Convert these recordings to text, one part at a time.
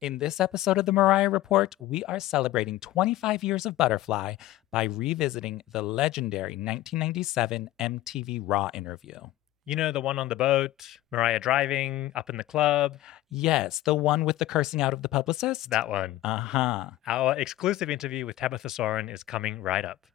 In this episode of the Mariah Report, we are celebrating 25 years of Butterfly by revisiting the legendary 1997 MTV Raw interview. You know, the one on the boat, Mariah driving, up in the club. Yes, the one with the cursing out of the publicist? That one. Uh huh. Our exclusive interview with Tabitha Soren is coming right up.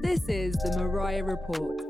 This is the Mariah Report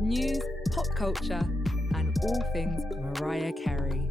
news, pop culture, and all things Mariah Carey.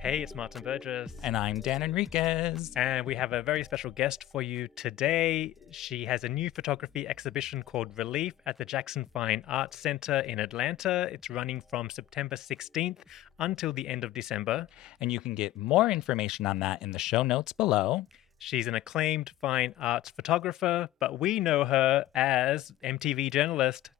Hey, it's Martin Burgess. And I'm Dan Enriquez. And we have a very special guest for you today. She has a new photography exhibition called Relief at the Jackson Fine Arts Center in Atlanta. It's running from September 16th until the end of December. And you can get more information on that in the show notes below. She's an acclaimed fine arts photographer, but we know her as MTV journalist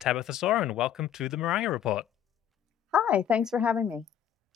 Tabitha Soren. Welcome to the Mariah Report. Hi, thanks for having me.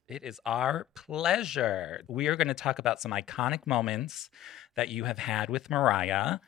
It is our pleasure. We are going to talk about some iconic moments that you have had with Mariah.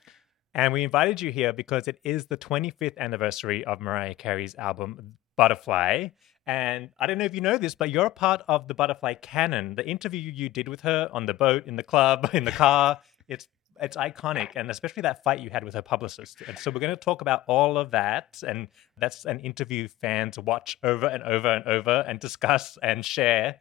And we invited you here because it is the 25th anniversary of Mariah Carey's album Butterfly. And I don't know if you know this, but you're a part of the Butterfly canon. The interview you did with her on the boat, in the club, in the car, it's it's iconic and especially that fight you had with her publicist. And so we're going to talk about all of that and that's an interview fans watch over and over and over and discuss and share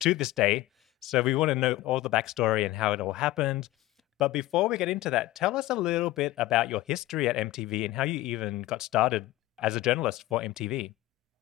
to this day. So we want to know all the backstory and how it all happened. But before we get into that tell us a little bit about your history at mtv and how you even got started as a journalist for mtv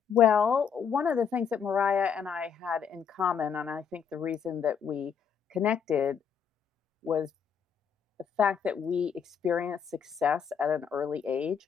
well one of the things that mariah and i had in common and i think the reason that we connected was the fact that we experienced success at an early age,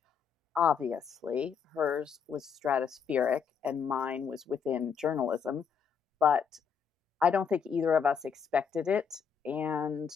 obviously, hers was stratospheric and mine was within journalism, but I don't think either of us expected it. And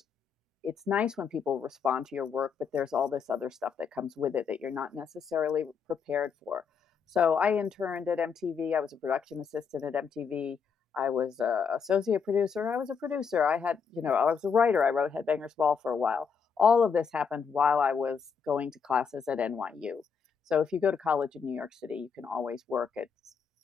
it's nice when people respond to your work, but there's all this other stuff that comes with it that you're not necessarily prepared for. So I interned at MTV. I was a production assistant at MTV. I was a associate producer. I was a producer. I had, you know, I was a writer. I wrote Headbangers Ball for a while. All of this happened while I was going to classes at NYU. So if you go to college in New York City, you can always work at,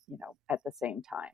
you know, at the same time.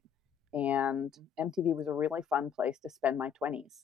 And MTV was a really fun place to spend my 20s.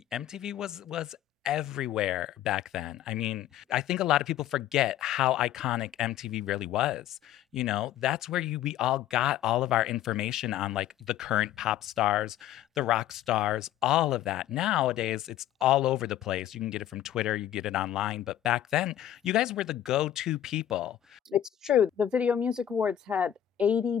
MTV was was everywhere back then. I mean, I think a lot of people forget how iconic MTV really was. You know, that's where you we all got all of our information on like the current pop stars, the rock stars, all of that. Nowadays, it's all over the place. You can get it from Twitter, you get it online, but back then, you guys were the go-to people. It's true. The Video Music Awards had 80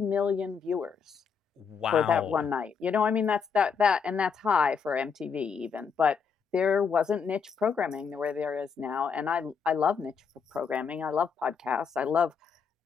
million viewers. Wow. For that one night. You know, I mean that's that that and that's high for MTV even, but there wasn't niche programming the way there is now. And I, I love niche programming. I love podcasts. I love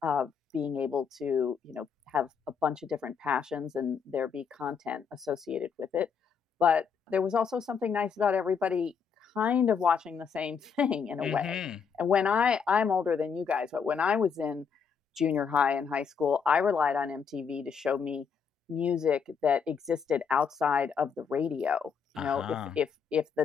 uh, being able to, you know, have a bunch of different passions and there be content associated with it. But there was also something nice about everybody kind of watching the same thing in a mm-hmm. way. And when I, I'm older than you guys, but when I was in junior high and high school, I relied on MTV to show me music that existed outside of the radio you know, uh-huh. if, if if the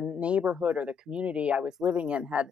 neighborhood or the community I was living in had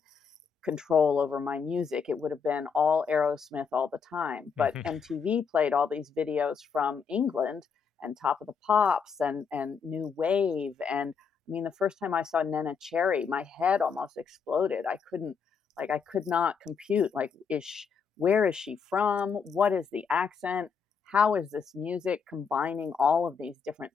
control over my music, it would have been all Aerosmith all the time. But MTV mm-hmm. played all these videos from England and Top of the Pops and and New Wave and I mean the first time I saw Neneh Cherry, my head almost exploded. I couldn't like I could not compute like is she, where is she from? What is the accent? How is this music combining all of these different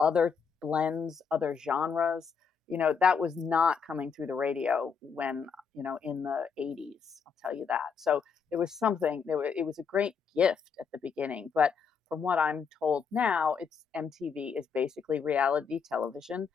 other blends other genres? You know that was not coming through the radio when you know in the 80s i'll tell you that. So there was something it was a great gift at the beginning but from what i'm told now it's mtv is basically reality television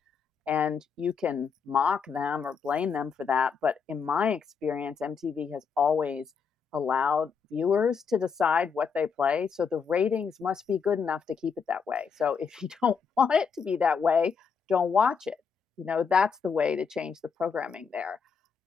and you can mock them or blame them for that but in my experience mtv has always allowed viewers to decide what they play. So the ratings must be good enough to keep it that way. So if you don't want it to be that way, don't watch it. You know, that's the way to change the programming there.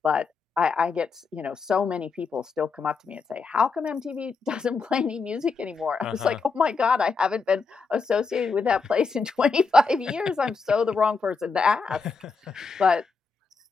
But I, I get, you know, so many people still come up to me and say, How come MTV doesn't play any music anymore? I was uh-huh. like, Oh my God, I haven't been associated with that place in 25 years. I'm so the wrong person to ask. But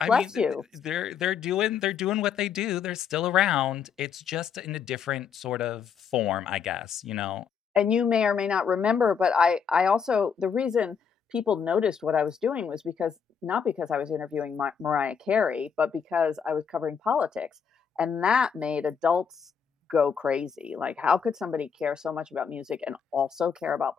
I Bless mean, you. they're they're doing they're doing what they do. They're still around. It's just in a different sort of form, I guess. You know. and you may or may not remember but i i also the reason people noticed what i was doing was because not because i was interviewing Mar- mariah carey but because i was covering politics and that made adults go crazy like how could somebody care so much about music and also care about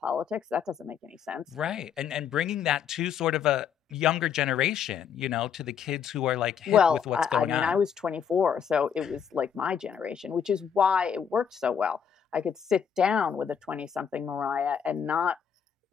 politics that doesn't make any sense Right. And and bringing that to sort of a younger generation, you know, to the kids who are like hit well with what's I, I going mean on. i was 24 so it was like my generation which is why it worked so well i could sit down with a 20 something mariah and not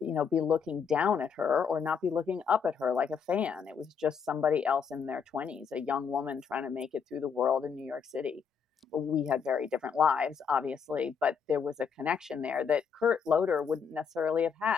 you know be looking down at her or not be looking up at her like a fan it was just somebody else in their 20s a young woman trying to make it through the world in new york city we had very different lives obviously but there was a connection there that kurt loder wouldn't necessarily have had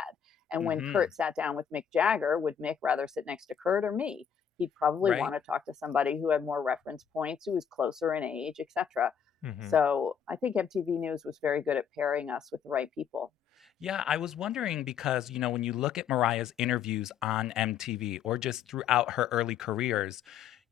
and when Mhm. kurt sat down with mick jagger would mick rather sit next to kurt or me he'd probably Right. want to talk to somebody who had more reference points who was closer in age etc Mhm. so i think mtv news was very good at pairing us with the right people Yeah, I was wondering because, you know, when you look at Mariah's interviews on MTV or just throughout her early careers,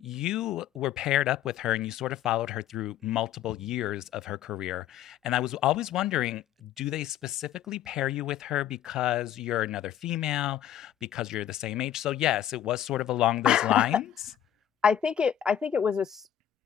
you were paired up with her and you sort of followed her through multiple years of her career. And I was always wondering do they specifically pair you with her because you're another female, because you're the same age? So, yes, it was sort of along those lines. I think it. I think it was a.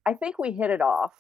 I think we hit it off.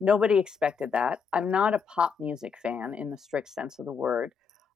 Nobody expected that. I'm not a pop music fan in the strict sense of the word.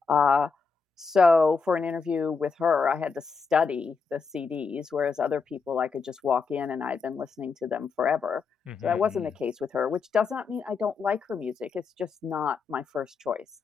Uh, so for an interview with her, I had to study the CDs, whereas other people I could just walk in and I'd been listening to them forever. So that wasn't the case with her, which does not mean I don't like her music. It's just not my first choice.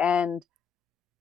And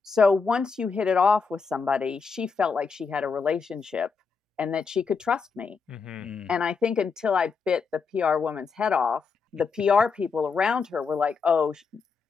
so once you hit it off with somebody, she felt like she had a relationship and that she could trust me. Mhm. Mm. And I think until I bit the PR woman's head off, the PR people around her were like, "Oh,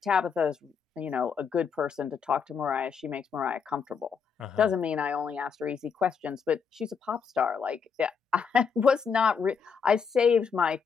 Tabitha's, you know, a good person to talk to Mariah. She makes Mariah comfortable." Uh-huh. Doesn't mean I only asked her easy questions, but she's a pop star. Like I was not. Re- I saved my,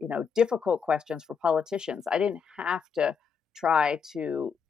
you know, difficult questions for politicians. I didn't have to try to,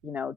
you know,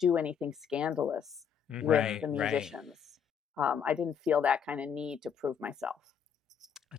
do anything scandalous Mhm. with Right, the right. musicians. Um, I didn't feel that kind of need to prove myself.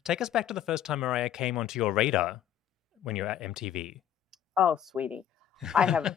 Take us back to the first time Mariah came onto your radar when you were at MTV. Oh, sweetie, I have,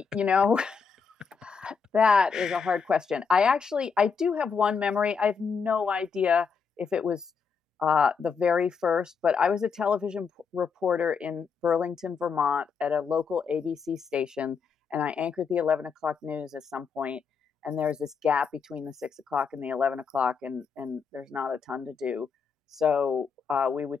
you know, that is a hard question. I actually, I do have one memory. I have no idea if it was uh, the very first, but I was a television p- reporter in Burlington, Vermont, at a local ABC station, and I anchored the 11 o'clock news at some point. And there's this gap between the six o'clock and the 11 o'clock, and and there's not a ton to do. So uh, we would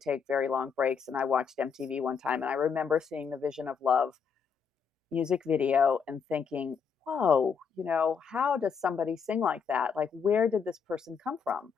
take very long breaks, and I watched MTV one time, and I remember seeing the Vision of Love music video and thinking, whoa, you know, how does somebody sing like that? Like, where did this person come from?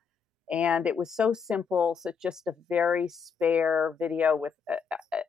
And it was so simple. So, just a very spare video with, uh,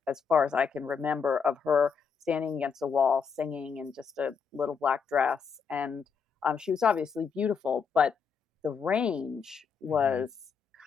as far as I can remember, of her standing against a wall singing in just a little black dress. And um, she was obviously beautiful, but the range was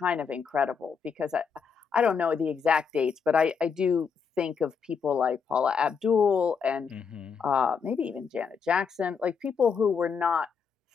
kind of incredible because I, I don't know the exact dates, but I, I do think of people like Paula Abdul and Mhm. uh, maybe even Janet Jackson, like people who were not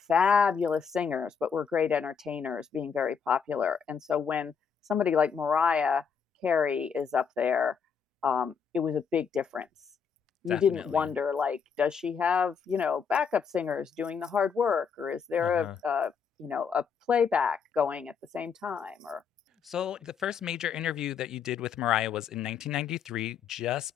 fabulous singers, but were great entertainers, being very popular. And so when somebody like Mariah Carey is up there, um, it was a big difference. You didn't wonder, like, does she have, you know, backup singers doing the hard work, or is there a, a, you know, a playback going at the same time, or So, the first major interview that you did with Mariah was in 1993, just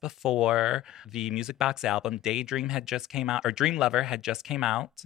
before the Music Box album Daydream had just came out, or Dream Lover had just came out.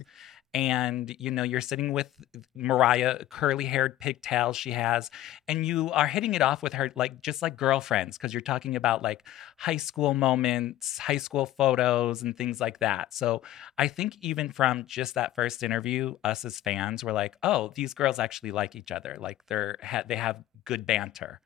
And you know, you're sitting with Mariah, curly haired pigtails she has, and you are hitting it off with her like just like girlfriends, because you're talking about like high school moments, high school photos, and things like that. So I think even from just that first interview, us as fans were like, "Oh, these girls actually like each other. Like they're ha- they have good banter."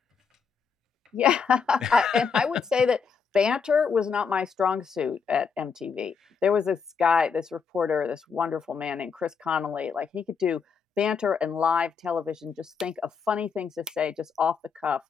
Yeah, and I would say that banter was not my strong suit at MTV. There was this guy, this reporter, this wonderful man named Chris Connelly. Like he could do banter and live television. Just think of funny things to say, just off the cuff,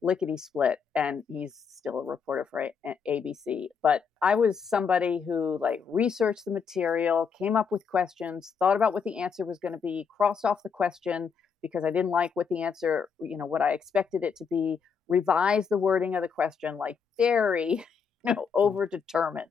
lickety split. And he's still a reporter for ABC. But I was somebody who like researched the material, came up with questions, thought about what the answer was going to be, crossed off the question because I didn't like what the answer, you know, what I expected it to be, revise the wording of the question like very, you know, mm-hmm. over determined.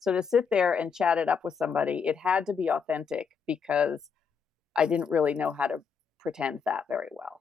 So to sit there and chat it up with somebody, it had to be authentic because I didn't really know how to pretend that very well.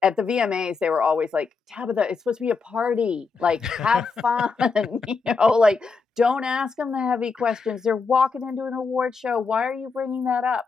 At the VMAs, they were always like, Tabitha, it's supposed to be a party. Like, have fun. you know, like, don't ask them the heavy questions. They're walking into an award show. Why are you bringing that up?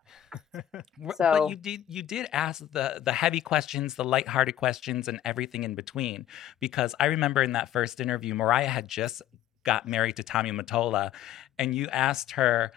So- but you did you did ask the the heavy questions, the lighthearted questions, and everything in between. Because I remember in that first interview, Mariah had just got married to Tommy Mottola, and you asked her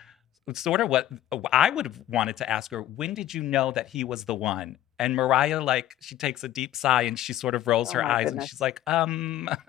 sort of what I would have wanted to ask her. When did you know that he was the one? And Mariah, like, she takes a deep sigh and she sort of rolls Oh her eyes and she's like, um.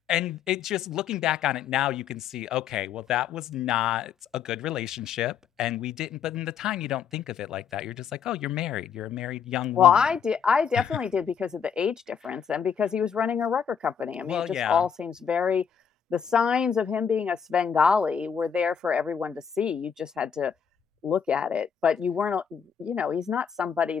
And it just looking back on it now, you can see, okay, well, that was not a good relationship. And we didn't, but in the time, you don't think of it like that. You're just like, oh, you're married. You're a married young Well, woman. Well, I did. I definitely did because of the age difference and because he was running a record company. I mean, Well, it just yeah. all seems very. The signs of him being a Svengali were there for everyone to see. You just had to look at it, but you weren't. You know, he's not somebody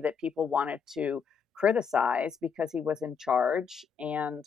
that people wanted to criticize because he was in charge. And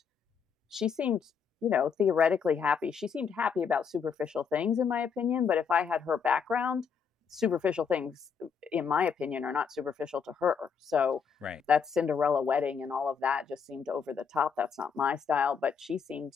she seemed, you know, theoretically happy. She seemed happy about superficial things, in my opinion. But if I had her background, superficial things, in my opinion, are not superficial to her. So right. that Cinderella wedding and all of that just seemed over the top. That's not my style, but she seemed,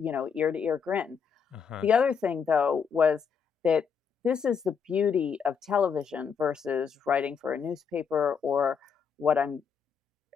you know, ear to ear grin. Uh-huh. The other thing, though, was that this is the beauty of television versus writing for a newspaper or what I'm.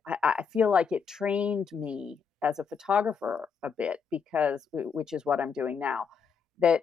I, I feel like it trained me as a photographer a bit because, which is what I'm doing now, that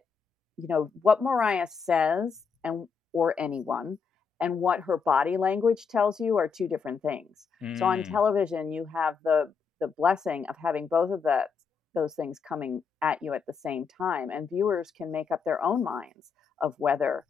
you know what Mariah says and or anyone and what her body language tells you are two different things. So on Mm. television, you have the the blessing of having both of that those things coming at you at the same time, and viewers can make up their own minds of whether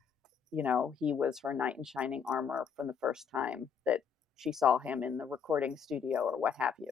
you know he was her knight in shining armor from the first time that she saw him in the recording studio or what have you.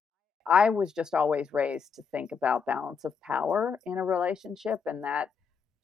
I was just always raised to think about balance of power in a relationship, and that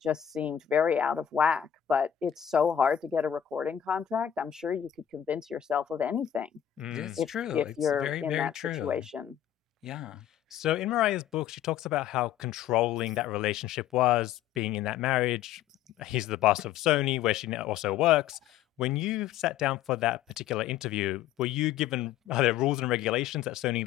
just seemed very out of whack. But it's so hard to get a recording contract. I'm sure you could convince yourself of anything Mm. It's if, true. if it's you're very, in very that true. situation. Yeah. So in Mariah's book, she talks about how controlling that relationship was, being in that marriage. He's the boss of Sony, where she also works. When you sat down for that particular interview, were you given are there rules and regulations that Sony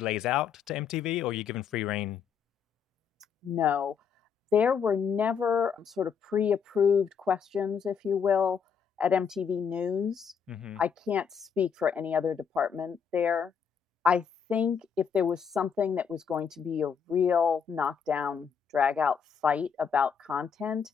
lays out to MTV, or are you given free rein? No, there were never sort of pre approved questions, if you will, at MTV News. hmm I can't speak for any other department there. I think if there was something that was going to be a real knockdown, drag out fight about content,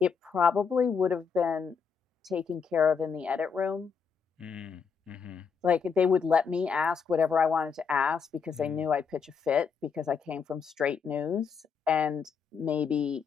it probably would have been taken care of in the edit room. Mm. hmm Like they would let me ask whatever I wanted to ask because they Mhm. knew I'd pitch a fit because I came from straight news. And maybe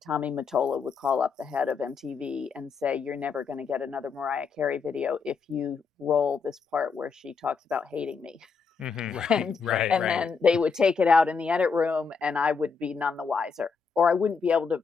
Tommy Mottola would call up the head of MTV and say, You're never going to get another Mariah Carey video if you roll this part where she talks about hating me. hmm Right. And- right. and right. then they would take it out in the edit room and I would be none the wiser or I wouldn't be able to,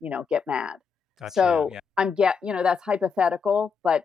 you know, get mad. Gotcha. So yeah. I'm get, you know, that's hypothetical, but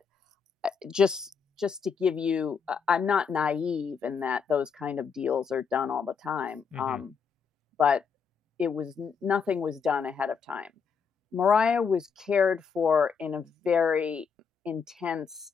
uh, just just to give you, uh, I'm not naive in that those kind of deals are done all the time. Mhm. Um, but it was nothing was done ahead of time. Mariah was cared for in a very intense.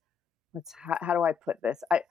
Let's how, how do I put this? I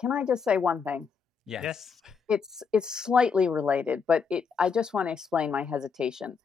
can I just say one thing? yes. yes. it's it's slightly related, but it I just want to explain my hesitation.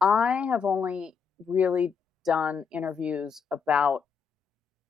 I have only really done interviews about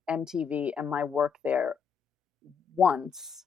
MTV and my work there once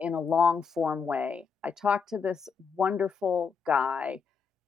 in a long form way. I talked to this wonderful guy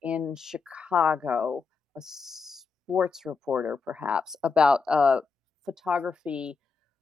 in Chicago, a sports reporter perhaps, about a photography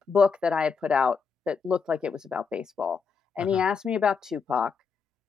book that I had put out that looked like it was about baseball. And he Uh-huh. asked me about Tupac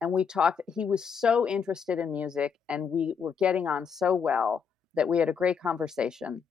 and we talked he was so interested in music and we were getting on so well that we had a great conversation.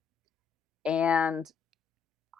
And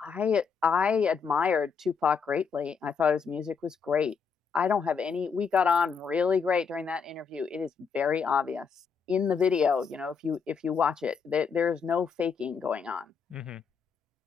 I I admired Tupac greatly. I thought his music was great. I don't have any we got on really great during that interview. It is very obvious in the video, you know, if you if you watch it, there, there's no faking going on. hmm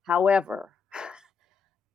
However,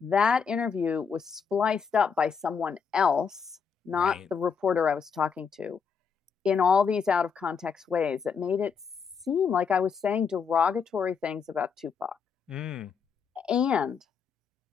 that interview was spliced up by someone else, not Right. the reporter I was talking to, in all these out of context ways that made it seem like I was saying derogatory things about Tupac. Mm. And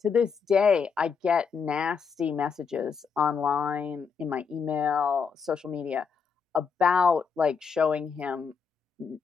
to this day, I get nasty messages online, in my email, social media about like showing him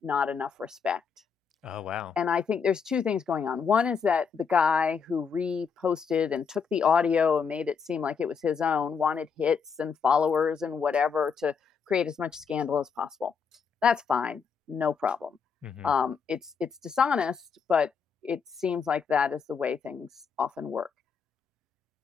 not enough respect. Oh wow. And I think there's two things going on. One is that the guy who reposted and took the audio and made it seem like it was his own wanted hits and followers and whatever to create as much scandal as possible. That's fine, no problem. Mhm. Um, it's it's dishonest, but it seems like that is the way things often work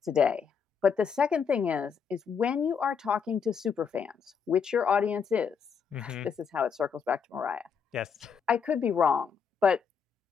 today. But the second thing is is when you are talking to super fans, which your audience is. Mhm. This is how it circles back to Mariah. Yes. I could be wrong, but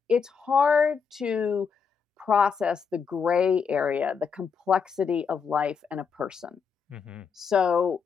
it's hard to process the gray area, the complexity of life and a person. hmm So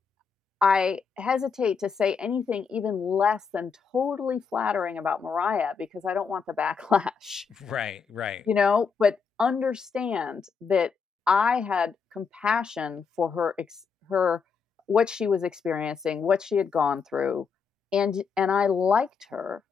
I hesitate to say anything even less than totally flattering about Mariah because I don't want the backlash, Right, right. you know, but understand that I had compassion for her ex- her what she was experiencing, what she had gone through, and and I liked her.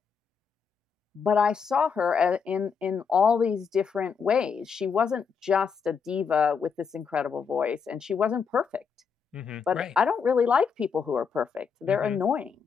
But I saw her in in all these different ways. She wasn't just a diva with this incredible voice, and she wasn't perfect. hmm But Right. I don't really like people who are perfect. They're Mhm. annoying.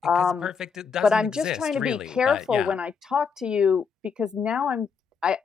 Because Um, perfect doesn't But I'm exist, just trying to really, be careful yeah. when I talk to you because now I'm I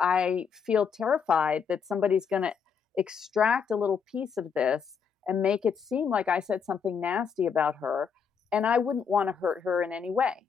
I feel terrified that somebody's going to extract a little piece of this and make it seem like I said something nasty about her, and I wouldn't want to hurt her in any way.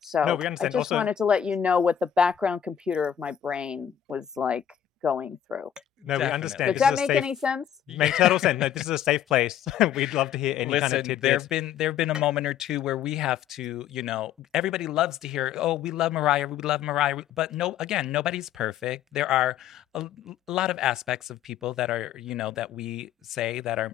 So No, we understand. I just Also- wanted to let you know what the background computer of my brain was like going through. No, we understand. Does This that is a make safe, any sense? Make total sense. No, this is a safe place. We'd love to hear any Listen, kind of tidbits. There've been there have been a moment or two where we have to, you know, everybody loves to hear, oh, we love Mariah, we love Mariah, but no, again, nobody's perfect. There are a, a lot of aspects of people that are, you know, that we say that are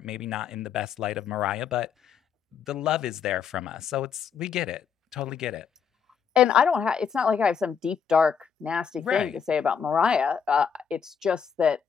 maybe not in the best light of Mariah, but the love is there from us, so it's we get it, totally get it. And I don't have. It's not like I have some deep, dark, nasty thing to say about Mariah. Uh, it's just that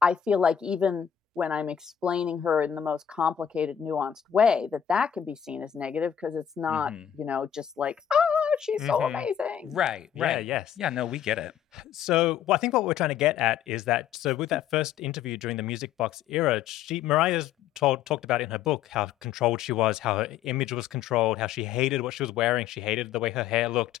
I feel like even when I'm explaining her in the most complicated, nuanced way, that that can be seen as negative because it's not, Mhm. you know, just like, oh, she's so Mhm. amazing. Right, Yeah, right, yes. yeah. No, we get it. So, well, I think what we're trying to get at is that so with that first interview during the Music Box era, she Mariah's told, talked about in her book how controlled she was, how her image was controlled, how she hated what she was wearing, she hated the way her hair looked,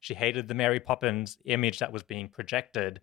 she hated the Mary Poppins image that was being projected.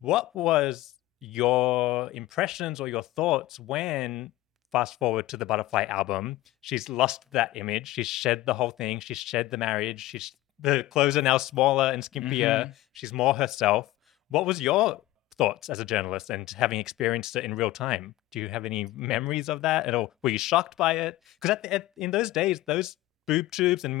What was your impressions or your thoughts when fast forward to the Butterfly album, she's lost that image, she's shed the whole thing, she's shed the marriage, she's the clothes are now smaller and skimpier. Mhm. She's more herself. What was your thoughts as a journalist and having experienced it in real time? Do you have any memories of that at all? Were you shocked by it? Because at, at in those days, those boob tubes and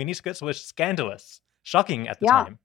miniskirts were scandalous, shocking at the Yeah. time.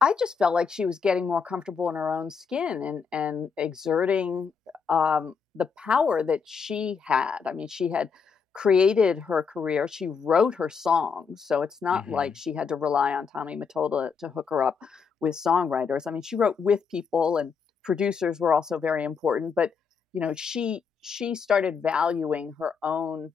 I just felt like she was getting more comfortable in her own skin and and exerting um, the power that she had. I mean, she had created her career. She wrote her songs, so it's not like mm-hmm. she had to rely on Tommy Mottola to hook her up with songwriters. I mean, she wrote with people, and producers were also very important. But you know, she she started valuing her own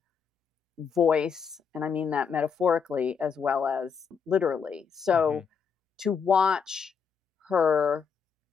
voice, and I mean that metaphorically as well as literally. So mm-hmm. to watch her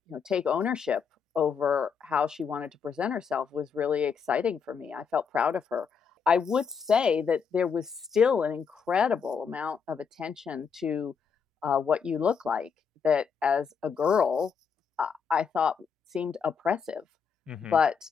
you know take ownership over how she wanted to present herself was really exciting for me i felt proud of her i would say that there was still an incredible amount of attention to uh, what you look like that as a girl uh, i thought seemed oppressive Mhm. but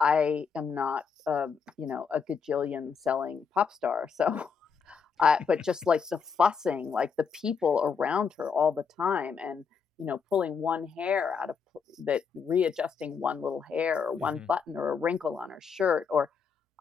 I am not, um, you know, a gajillion selling pop star. So, I, but just like the fussing, like the people around her all the time, and you know, pulling one hair out of that, readjusting one little hair or one Mhm. button or a wrinkle on her shirt, or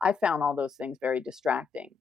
I found all those things very distracting.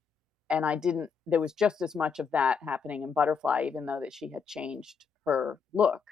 And I didn't. There was just as much of that happening in Butterfly, even though that she had changed her look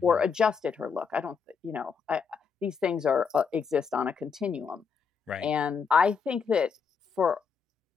or Mhm. adjusted her look. I don't, you know, I, these things are uh, exist on a continuum, Right. and I think that for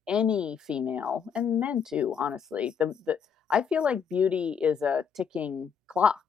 any female and men too, honestly, the the I feel like beauty is a ticking clock,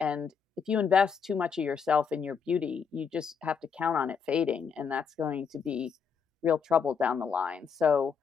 and if you invest too much of yourself in your beauty, you just have to count on it fading, and that's going to be real trouble down the line. So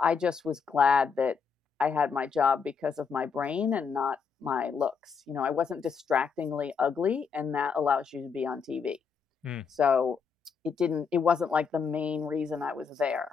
I just was glad that I had my job because of my brain and not my looks. You know, I wasn't distractingly ugly, and that allows you to be on TV. Mm. So it didn't, it wasn't like the main reason I was there.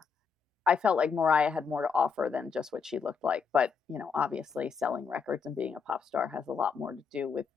I felt like Mariah had more to offer than just what she looked like. But, you know, obviously selling records and being a pop star has a lot more to do with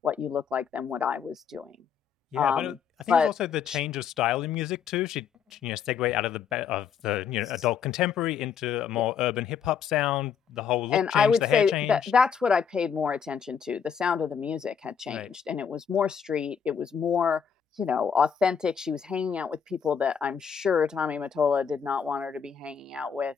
what you look like than what I was doing. Yeah, but Um, it- I think but- also the change of style in music too. She, you know, segue out of the of the you know adult contemporary into a more urban hip hop sound. The whole look and changed, I would the hair say changed. that that's what I paid more attention to. The sound of the music had Right. changed, and it was more street. It was more, you know, authentic. She was hanging out with people that I'm sure Tommy Mottola did not want her to be hanging out with,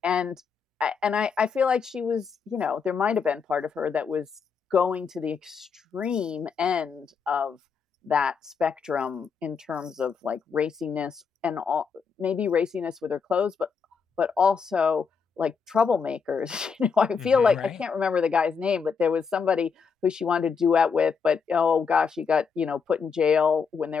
and I- and I I feel like she was, you know, there might have been part of her that was going to the extreme end of that spectrum in terms of like raciness and all maybe raciness with her clothes but but also like troublemakers you know i feel Mhm. like i can't remember the guy's name but there was somebody who she wanted to duet with but oh gosh she got you know put in jail when they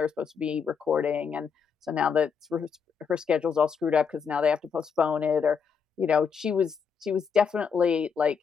were supposed to be recording and so now that her, her schedule's all screwed up because now they have to postpone it or you know she was she was definitely like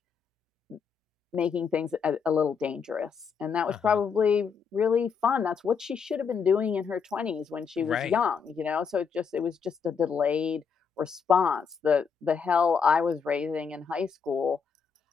making things a, a little dangerous and that was Uh-huh. probably really fun that's what she should have been doing in her 20s when she was Right. young you know so it just it was just a delayed response the the hell i was raising in high school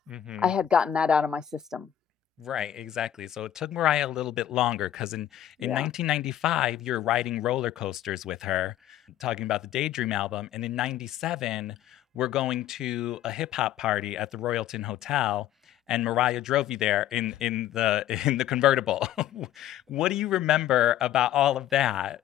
Mhm. i had gotten that out of my system Right, exactly. So it took Mariah a little bit longer because in, in Yeah. 1995, you're riding roller coasters with her, talking about the Daydream album. And in 97, we're going to a hip hop party at the Royalton Hotel. And Mariah drove you there in, in the in the convertible. what do you remember about all of that?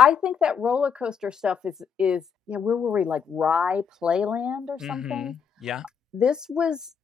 i think that roller coaster stuff is is you know where were we like rye playland or something Mhm. Yeah. this was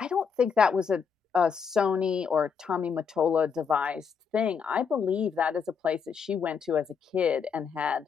i don't think that was a, a sony or tommy Mottola devised thing i believe that is a place that she went to as a kid and had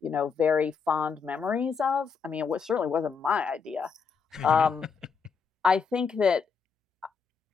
you know very fond memories of i mean it was, certainly wasn't my idea um, i think that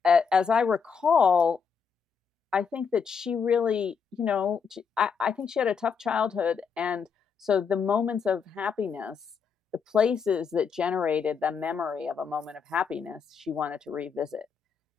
as i recall i think that she really you know she- I, I think she had a tough childhood and so the moments of happiness the places that generated the memory of a moment of happiness she wanted to revisit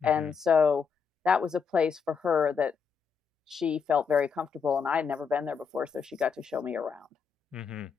Mhm. and so that was a place for her that she felt very comfortable and i had never been there before so she got to show me around Mhm.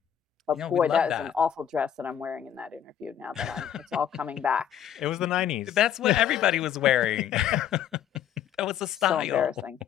But You know, boy love that is an awful dress that i'm wearing in that interview now that I'm, it's all coming back It was the nineties. That's what everybody was wearing. that was the so style. embarrassing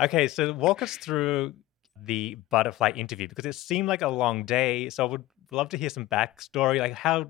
Okay, so walk us through the butterfly interview because it seemed like a long day. So I would love to hear some backstory. Like, how,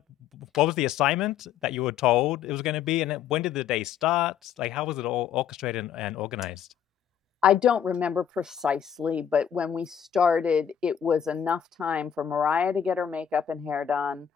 what was the assignment that you were told it was going to be, and when did the day start? Like, how was it all orchestrated and, and organized? I don't remember precisely, but when we started, it was enough time for Mariah to get her makeup and hair done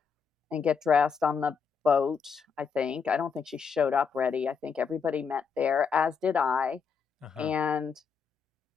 and get dressed on the boat. I think. I don't think she showed up ready. I think everybody met there, as did I. Uh-huh. And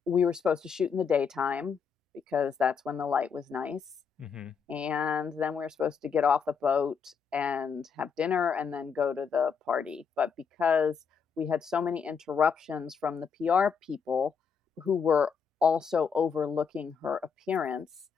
we were supposed to shoot in the daytime because that's when the light was nice. Mm-hmm. And then we were supposed to get off the boat and have dinner and then go to the party. But because we had so many interruptions from the PR people who were also overlooking her appearance,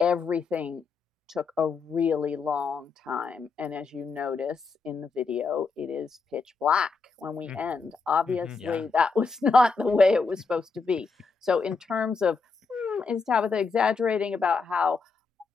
everything took a really long time. And as you notice in the video, it is pitch black when we Mhm. end. Obviously, Yeah. that was not the way it was supposed to be. So, in terms of "Hmm, is Tabitha exaggerating about how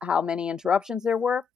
how many interruptions there were?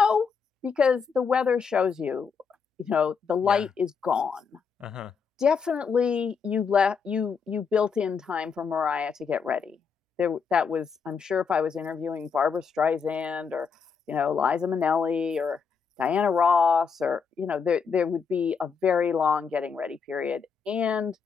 No, because the weather shows you, you know, the light is gone. Uh-huh. Definitely, you left you you built in time for Mariah to get ready. There, that was. I'm sure if I was interviewing Barbra Streisand or you know Liza Minnelli or Diana Ross or you know there there would be a very long getting ready period and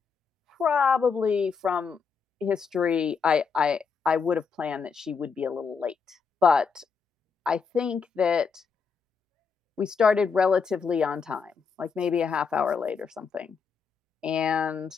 probably from history I I I would have planned that she would be a little late. But I think that we started relatively on time, like maybe a half hour late or something. And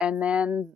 and then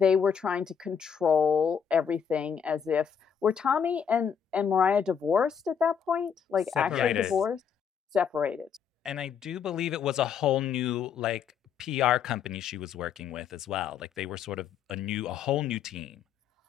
they were trying to control everything as if were Tommy and and Mariah divorced at that point? Like actually divorced? Separated. And I do believe it was a whole new like PR company she was working with as well. Like they were sort of a new, a whole new team.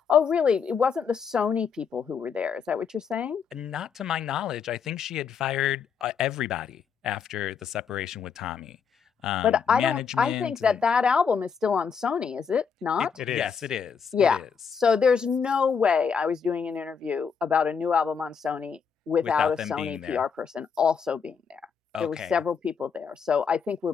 Oh, really? It wasn't the Sony people who were there. Is that what you're saying? Not to my knowledge. I think she had fired uh, everybody after the separation with Tommy. Um, but I don't. I think that and- that album is still on Sony. Is it not? It is. Yes, it is. Yeah. It is. So there's no way I was doing an interview about a new album on Sony without, Without a Sony PR there. person also being there. There okay. were several people there. So I think we're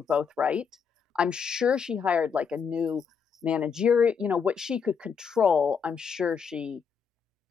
both right. I'm sure she hired like a new managerial, you know, what she could control. I'm sure she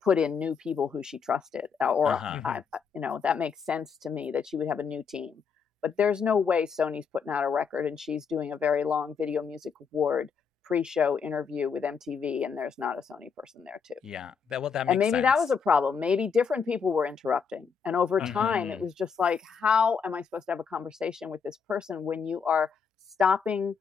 put in new people who she trusted uh, or Uh-huh. I, I- you know, that makes sense to me that she would have a new team. But there's no way Sony's putting out a record and she's doing a very long video music award pre-show interview with MTV and there's not a Sony person there too Yeah. That, well, that makes and maybe that was a problem maybe different people were interrupting and over time it Mhm. was just like how am i supposed to have a conversation with this person when you are stopping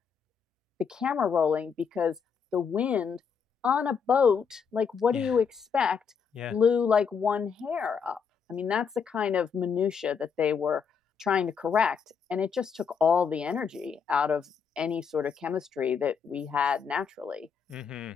the camera rolling because the wind on a boat like what do you expect Yeah. blew like one hair up i mean that's the kind of minutia that they were trying to correct and it just took all the energy out of any sort of chemistry that we had naturally Mm-hmm.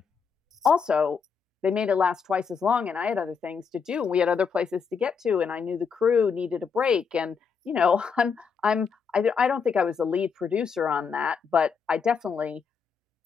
also they made it last twice as long and i had other things to do and we had other places to get to and i knew the crew needed a break and you know i'm i'm i, don't- I don't think i was the lead producer on that but i definitely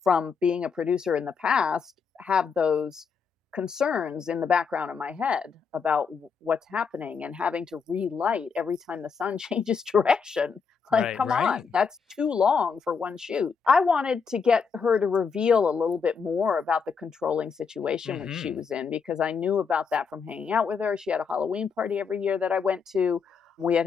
from being a producer in the past have those concerns in the background of my head about w- what's happening and having to relight every time the sun changes direction. Like Right, come on that's too long for one shoot. I wanted to get her to reveal a little bit more about the controlling situation which she Mhm. was in because i knew about that from hanging out with her. She had a halloween party every year that i went to. We had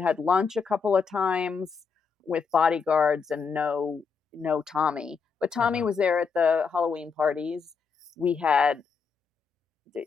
had lunch a couple of times with bodyguards and no no tommy but tommy Uh-huh. was there at the halloween parties. We had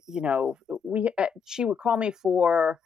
you know we uh, she would call me for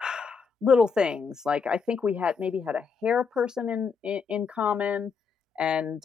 little things like i think we had maybe had a hair person in, in in common and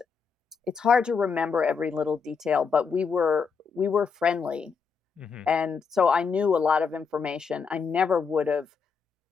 it's hard to remember every little detail but we were we were friendly. Hmm and so i knew a lot of information. I never would have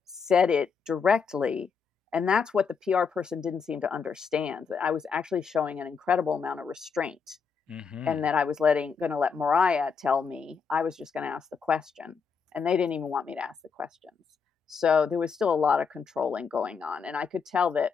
said it directly and that's what the pr person didn't seem to understand that i was actually showing an incredible amount of restraint Mhm. and that I was letting going to let Mariah tell me I was just going to ask the question and they didn't even want me to ask the questions. So there was still a lot of controlling going on and I could tell that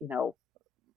you know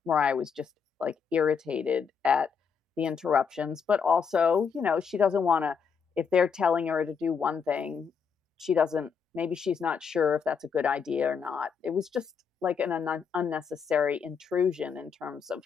Mariah was just like irritated at the interruptions but also, you know, she doesn't want to if they're telling her to do one thing, she doesn't maybe she's not sure if that's a good idea or not. It was just like an un- unnecessary intrusion in terms of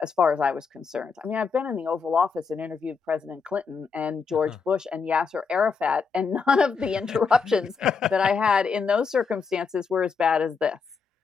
as far as I was concerned. I mean, I've been in the Oval Office and interviewed President Clinton and George Uh-huh. Bush and Yasser Arafat, and none of the interruptions that I had in those circumstances were as bad as this.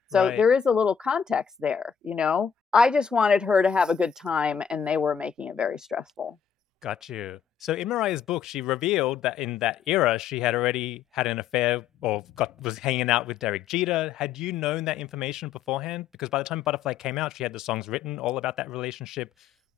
So Right. there is a little context there, you know? I just wanted her to have a good time, and they were making it very stressful. Got you. So in Mariah's book, she revealed that in that era, she had already had an affair or got was hanging out with Derek Jeter. Had you known that information beforehand? Because by the time Butterfly came out, she had the songs written all about that relationship.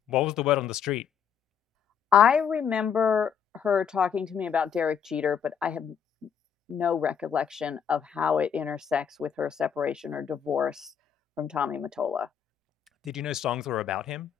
What was the word on the street? I remember her talking to me about Derek Jeter, but I have no recollection of how it intersects with her separation or divorce from Tommy Mottola. Did you know songs were about him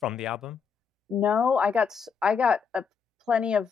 from the album? No, I got I got a plenty of.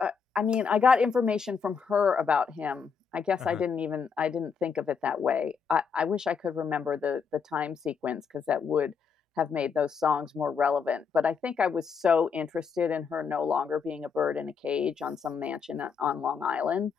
Uh, I mean, I got information from her about him. I guess I Uh-huh. didn't even I didn't think of it that way. I, I wish I could remember the the time sequence because that would have made those songs more relevant. But I think I was so interested in her no longer being a bird in a cage on some mansion on- on Long Island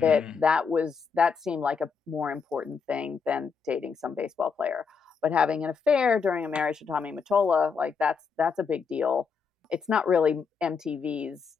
that Mhm. that was that seemed like a more important thing than dating some baseball player but having an affair during a marriage to tommy mottola like that's that's a big deal. It's not really mtv's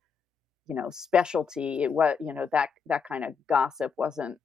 you know specialty. It was you know that that kind of gossip wasn't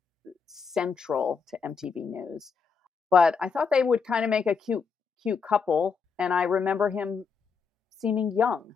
central to mtv news. But i thought they would kind of make a cute cute couple and i remember him seeming young.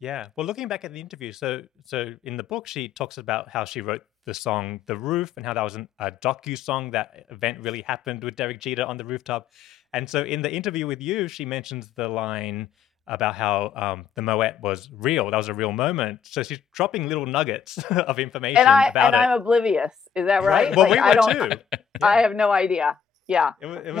Yeah. Well, looking back at the interview, so so in the book, she talks about how she wrote the song "The Roof" and how that was an, a docu song. That event really happened with Derek Jeter on the rooftop, and so in the interview with you, she mentions the line about how um, the Moet was real. That was a real moment. So she's dropping little nuggets of information and i about and it. i'm oblivious is that right, Well, Like, we I don't- too. I have no idea. Yeah. It was, it was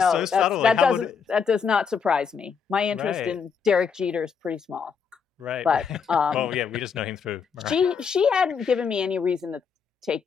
no, so subtle. That how doesn't. That does not surprise me. My interest Right. in Derek Jeter is pretty small. right. but, um, well, yeah, we just know him through. Mariah. She she hadn't given me any reason to take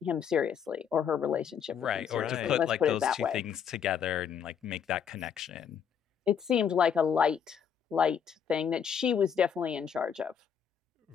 him seriously or her relationship. With him Right. Or to put Let's like put those two way. things together and like make that connection. It seemed like a light light thing that she was definitely in charge of.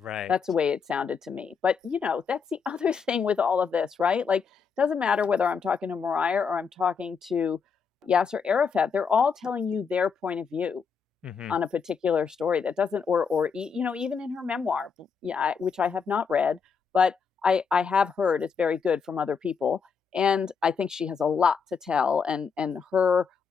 right. That's the way it sounded to me. But you know, that's the other thing with all of this, right? Like, doesn't matter whether I'm talking to Mariah or I'm talking to Yasser Arafat. They're all telling you their point of view Mhm. on a particular story. That doesn't, or or you know, even in her memoir, yeah, which I have not read, but I I have heard it's very good from other people, and I think she has a lot to tell. And and her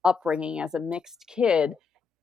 upbringing as a mixed kid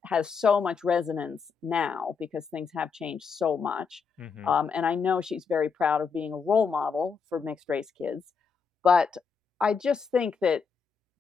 has so much resonance now because things have changed so much. Mhm. Um, and I know she's very proud of being a role model for mixed race kids. But I just think that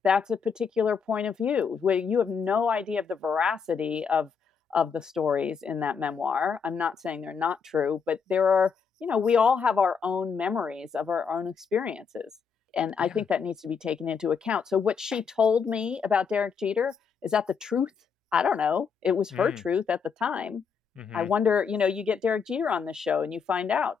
that's a particular point of view where you have no idea of the veracity of of the stories in that memoir. I'm not saying they're not true, but there are, you know, we all have our own memories of our own experiences. And I think that needs to be taken into account. So what she told me about Derek Jeter, is that the truth? I don't know. It was her Mm. truth at the time. I Mhm. wonder, you know, you get Derek Jeter on the show and you find out.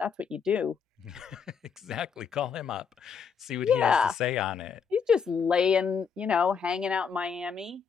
That's what you do. exactly. Call him up. See what he has to say on it. He's just laying, you know, hanging out in Miami.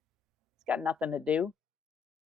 He's got nothing to do.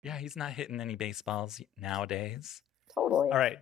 Yeah, he's not hitting any baseballs nowadays. Totally. All right,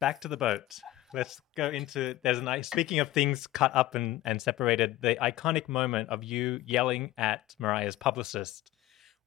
back to the boat. Let's go into. There's a nice. Speaking of things cut up and, and separated, the iconic moment of you yelling at Mariah's publicist.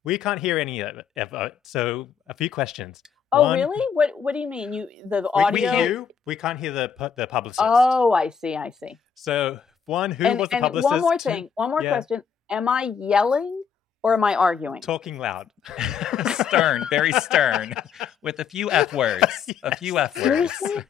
We can't hear any of it. it, uh, So, a few questions. Oh, One- really? What What do you mean? You the We, audio? we hear you. We can't hear the the publicist. Oh, I see. I see. So, one, who and was the and publicist? one more thing. One more yeah. question. Am I yelling or am I arguing? Talking loud. stern, very stern, with a few F words. A few F words. Seriously?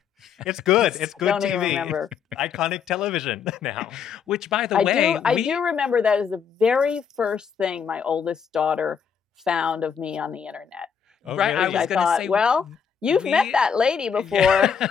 It's good. It's good Don't TV. even remember. Iconic television now. Which, by the I way, do. I we, do remember that is the very first thing my oldest daughter found of me on the internet. Oh, right? I was gonna say, well, You've met that lady before. Yeah.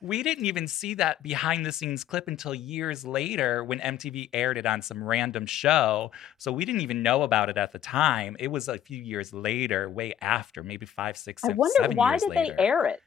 We didn't even see that behind the scenes clip until years later when MTV aired it on some random show. So we didn't even know about it at the time. It was a few years later, way after, maybe five, six, I wonder seven why did later. they air it?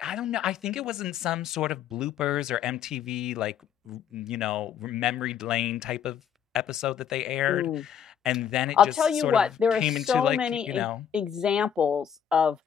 I don't know. I think it was in some sort of bloopers or MTV, like, you know, memory lane type of episode that they aired. Ooh. And then it I'll just tell you sort what, of there are came into so like, many you know, examples of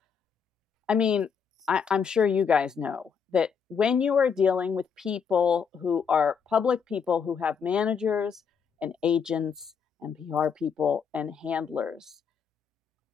i mean I, i'm sure you guys know that when you are dealing with people who are public people who have managers and agents and pr people and handlers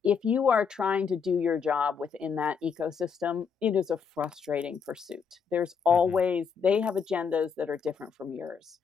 if you are trying to do your job within that ecosystem it is a frustrating pursuit. There's mm-hmm. always they have agendas that are different from yours.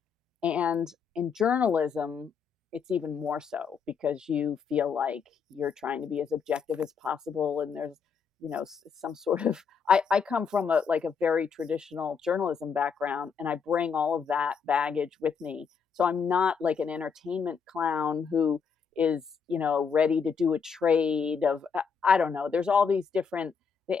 And in journalism it's even more so because you feel like you're trying to be as objective as possible and there's you know some sort of I, I come from a like a very traditional journalism background and i bring all of that baggage with me so i'm not like an entertainment clown who is you know ready to do a trade of uh, i don't know there's all these different the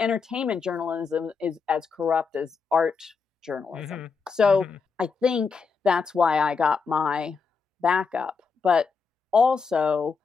entertainment journalism is as corrupt as art journalism Mhm, so mhm. I think that's why I got my backup. But also,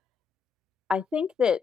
I think that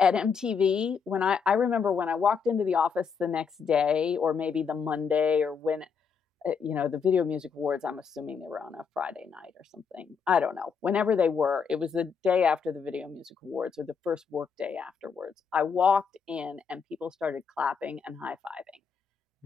at MTV, when I, I remember when I walked into the office the next day, or maybe the Monday, or when, uh, you know, the Video Music Awards, I'm assuming they were on a Friday night or something. I don't know. Whenever they were, it was the day after the Video Music Awards or the first work day afterwards. I walked in and people started clapping and high fiving.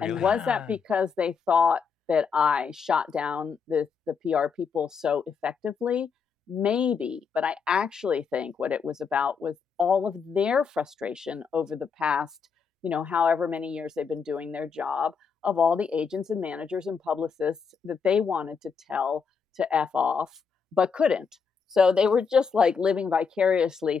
And was that because they thought that I shot down the, the PR people so effectively? Maybe, but I actually think what it was about was all of their frustration over the past, you know, however many years they've been doing their job of all the agents and managers and publicists that they wanted to tell to F off, but couldn't. So they were just like living vicariously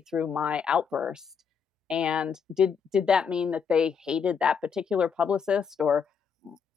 through my outburst. And did did that mean that they hated that particular publicist or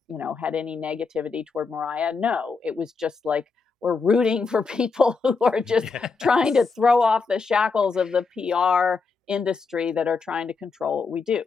you know had any negativity toward Mariah? No, it was just like we're rooting for people who are just trying to throw off the shackles of the PR industry that are trying to control what we do.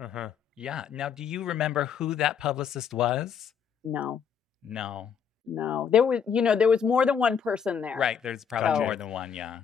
Uh-huh. Yeah. Now, do you remember who that publicist was? No, No. no. There was, you know, there was more than one person there. Right. There's probably Gotcha. more than one. Yeah.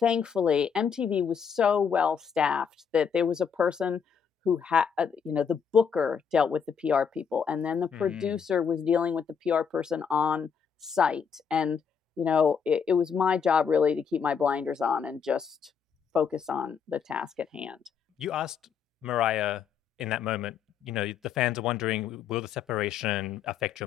Thankfully, MTV was so well staffed that there was a person who had, uh, you know, the booker dealt with the PR people, and then the Mhm. producer was dealing with the PR person on site. And, you know, it, it was my job really to keep my blinders on and just focus on the task at hand. You asked Mariah in that moment, you know, the fans are wondering, will the separation affect your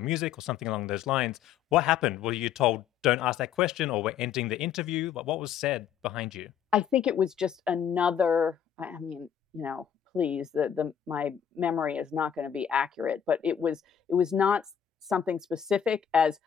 music or something along those lines? What happened? Were you told, don't ask that question, or we're ending the interview? But what was said behind you? I think it was just another. I I mean, you know, please, the the my memory is not going to be accurate, but it was it was not something specific as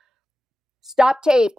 stop tape,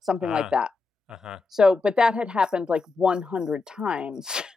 something Ah. like that. Uh huh. So, but that had happened like 100 times.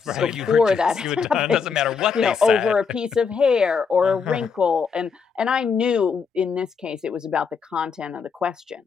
So right. you before were that you happened, done. doesn't matter what you they know, said. over a piece of hair or a Uh-huh. wrinkle, and and I knew in this case it was about the content of the question.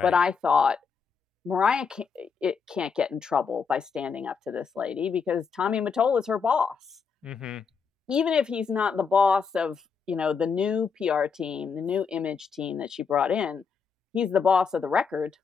But I thought Mariah can't, it can't get in trouble by standing up to this lady because Tommy Mottola is her boss. hmm Even if he's not the boss of you know the new PR team, the new image team that she brought in, he's the boss of the record.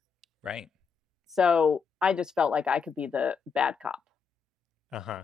right. So I just felt like I could be the bad cop. Uh huh.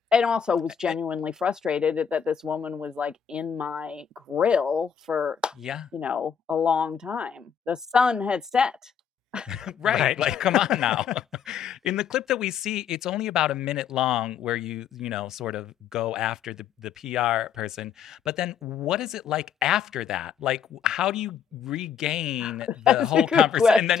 And also was genuinely frustrated that this woman was like in my grill for, Yeah. you know, a long time. The sun had set. right. Right. Like, come on now. In the clip that we see, it's only about a minute long where you, you know, sort of go after the, the PR person. But then what is it like after that? Like, how do you regain the whole conversation? And then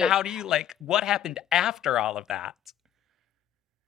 how do you, like, what happened after all of that?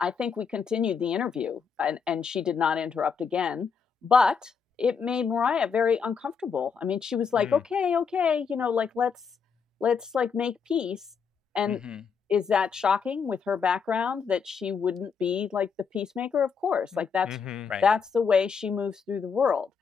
I think we continued the interview and, and she did not interrupt again. But it made Mariah very uncomfortable. I mean, she was like, Mm. okay, okay, you know, like let's let's like make peace. And Mhm. is that shocking with her background that she wouldn't be like the peacemaker? Of course. Like that's hmm Right. that's the way she moves through the world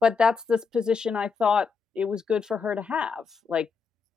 but that's this position i thought it was good for her to have like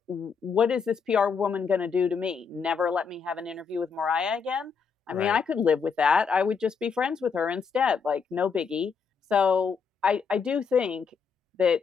what is this pr woman going to do to me never let me have an interview with mariah again i mean Right. i could live with that i would just be friends with her instead like no biggie so i i do think that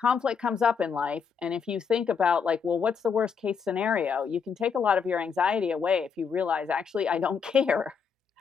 conflict comes up in life and if you think about like well what's the worst case scenario you can take a lot of your anxiety away if you realize actually i don't care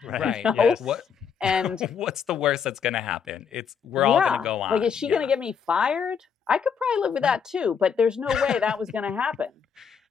Right. Right. know? Yes. What, and what's the worst that's going to happen? It's, we're all going to go on. Like, is she going to get me fired? I could probably live with that too, but there's no way that was going to happen.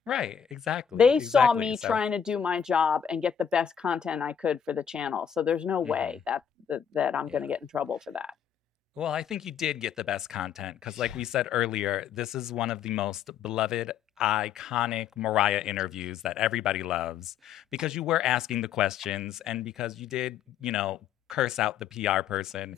Right. Exactly. They saw me So- trying to do my job and get the best content I could for the channel. So there's no way mm-hmm. that that, that I'm going to get in trouble for that. Well, I think you did get the best content because, like we said earlier, this is one of the most beloved, iconic Mariah interviews that everybody loves because you were asking the questions and because you did, you know, curse out the PR person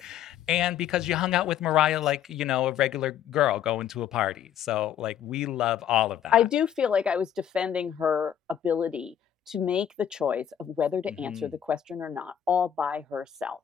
and because you hung out with Mariah like, you know, a regular girl going to a party. So, like, we love all of that. I do feel like I was defending her ability to make the choice of whether to answer Mhm. the question or not all by herself.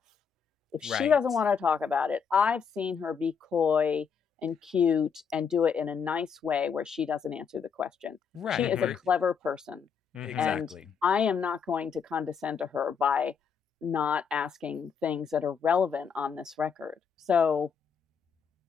If she doesn't want to talk about it, I've seen her be coy and cute and do it in a nice way where she doesn't answer the question. Right. She is a mm-hmm. clever person. Exactly. I am not going to condescend to her by not asking things that are relevant on this record. So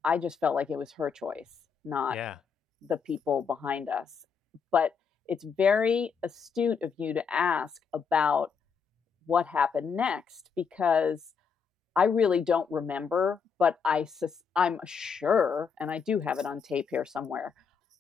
I just felt like it was her choice, not Yeah. the people behind us. But it's very astute of you to ask about what happened next because I really don't remember, but I sus- I'm sure, and I do have it on tape here somewhere.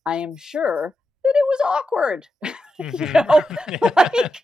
I am sure that it was awkward. you Mhm. know, like,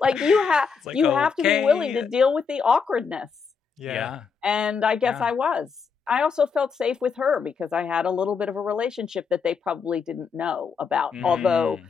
like you have like, you have to be willing to deal with the awkwardness Yeah. and i guess Yeah. i was i also felt safe with her because i had a little bit of a relationship that they probably didn't know about although Mhm.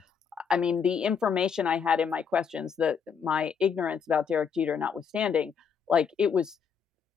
i mean the information i had in my questions that my ignorance about derek jeter notwithstanding like it was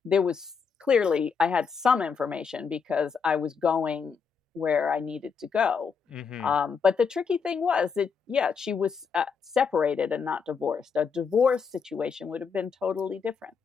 there was clearly i had some information because i was going where i needed to go Mhm. um, but the tricky thing was that, yeah, she was uh, separated and not divorced. A divorce situation would have been totally different.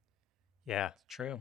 yeah. True.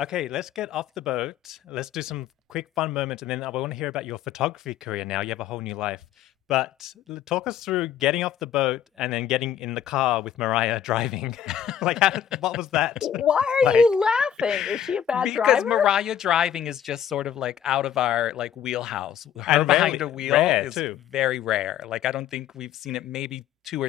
Okay, let's get off the boat. Let's do some quick fun moments, and then I want to hear about your photography career now. You have a whole new life. But talk us through getting off the boat and then getting in the car with Mariah driving. like, how, what was that? Why are you laughing? Is she a bad because driver? Mariah driving is just sort of like out of our like wheelhouse. Her And behind rarely- a wheel rare, is too. very rare. Like I don't think we've seen it maybe two or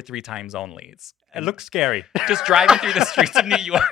three times only. It's It looks scary. just driving through the streets of New York.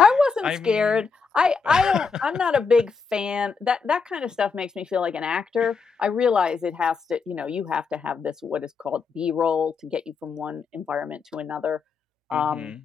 I wasn't I mean- scared. I, I don't I'm not a big fan. That that kind of stuff makes me feel like an actor. I realize it has to, you know, you have to have this what is called B-roll to get you from one environment to another. Um Mhm.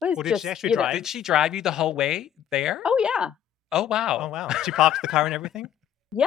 but it's Well, did just, she actually you know- drive? Did she drive you the whole way there? Oh yeah. Oh wow. Oh, wow. She popped the car and everything? Yeah.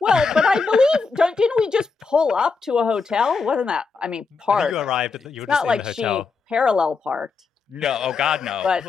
Well, but I believe don't didn't we just pull up to a hotel? Wasn't that I mean I park. think you arrived at the, you were It's just not in like the she parallel parked. No, oh God, no. But-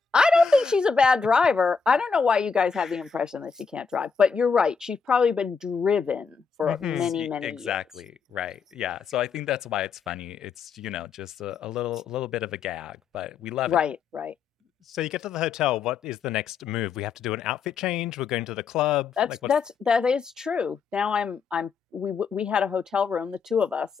I don't think she's a bad driver. I don't know why you guys have the impression that she can't drive, but you're right. She's probably been driven for Mhm. many, many years. exactly right. Yeah. So I think that's why it's funny. It's you know just a, a little a little bit of a gag, but we love it. Right, right. So you get to the hotel. What is the next move? We have to do an outfit change. We're going to the club. That's like, what's- that's that is true. Now I'm I'm we we had a hotel room, the two of us,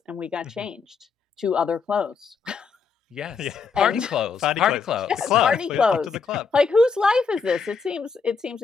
and we got Mhm. changed to other clothes. Yes. Yeah. Party And- clothes. Party Party, clothes. clothes. Yes, club. party We're to clothes. the club. like whose life is this? It seems it seems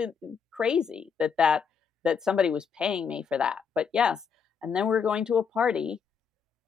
crazy that that that somebody was paying me for that. But yes, and then we are going to a party,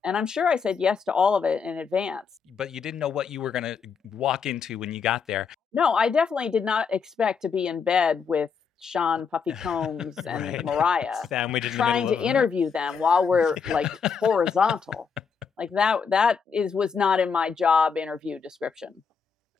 and I'm sure I said yes to all of it in advance. But you didn't know what you were gonna walk into when you got there. No, I definitely did not expect to be in bed with Sean Puffy Combs and Right. Mariah Sandwich in the trying to interview them while we're like horizontal. Like that that is was not in my job interview description.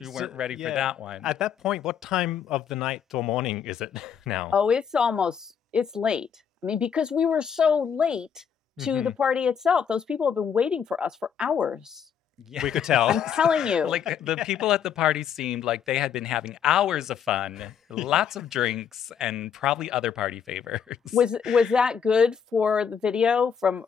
You weren't ready yeah. for that one. At that point, what time of the night or morning is it now? Oh, it's almost it's late. I mean, because we were so late to the Mhm. party itself. Those people have been waiting for us for hours. Yeah. We could tell. I'm telling you. like the people at the party seemed like they had been having hours of fun, lots of drinks, and probably other party favors. was was that good for the video from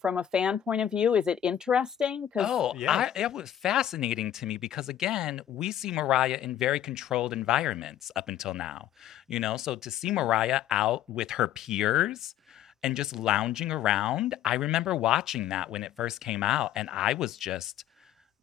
from a fan point of view? Is it interesting? Because Oh, Yeah. I, it was fascinating to me because again, we see Mariah in very controlled environments up until now. You know, so to see Mariah out with her peers and just lounging around, I remember watching that when it first came out, and I was just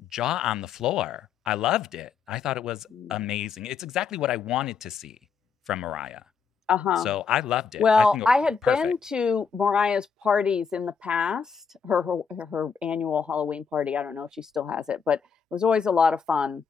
jaw on the floor. I loved it. I thought it was Mm. amazing. It's exactly what I wanted to see from Mariah. uh huh. So I loved it. Well, think it I, had been to Mariah's parties in the past, her, her her annual Halloween party. I don't know if she still has it, but it was always a lot of fun.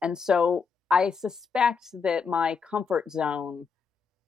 And so I suspect that my comfort zone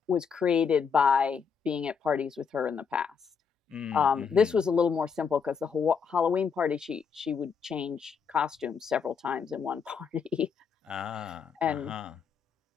was created by being at parties with her in the past. Mm, Um, This mhm. was a little more simple because the Halloween party she she would change costumes several times in one party. ah, and- uh-huh.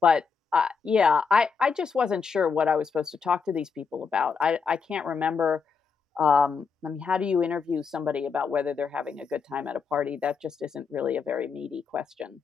but uh, yeah, I, I just wasn't sure what I was supposed to talk to these people about. I, I can't remember. Um, I mean, how do you interview somebody about whether they're having a good time at a party? That just isn't really a very meaty question.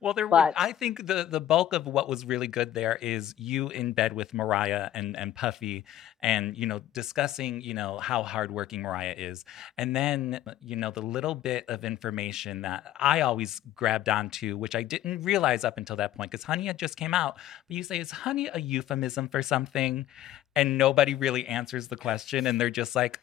Well, there. But- I think the the bulk of what was really good there is you in bed with Mariah and and Puffy, and you know discussing you know how hardworking Mariah is, and then you know the little bit of information that I always grabbed onto, which I didn't realize up until that point, because Honey had just came out. But you say, is Honey a euphemism for something? And nobody really answers the question, and they're just like,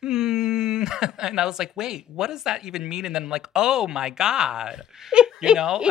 mm. and I was like, wait, what does that even mean? And then I'm like, oh my god, you know.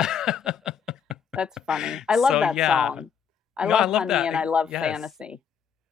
That's funny. I love So, that yeah. song. I No, I love love Honey that. and I love Yes. Fantasy.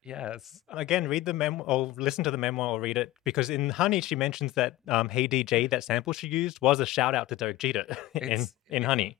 Yes. Again, read the memoir or listen to the memoir or read it because in Honey she mentions that um, Hey DJ, that sample she used, was a shout out to Derek Jeter in, in Honey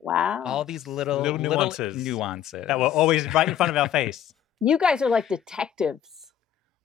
Wow. All these little, Little little nuances. nuances that were always right in front of our face. you guys are like detectives.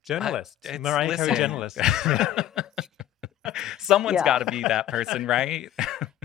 Journalists, it's- Mariah Carey listen. journalists. Someone's Yeah. got to be that person, right?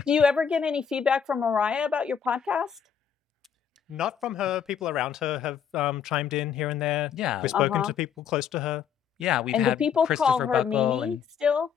Do you ever get any feedback from Mariah about your podcast? Not from her. People around her have um, chimed in here and there. yeah. We've spoken Uh-huh. to people close to her. Yeah. We've and had people Christopher call her Buckle Mimi and still?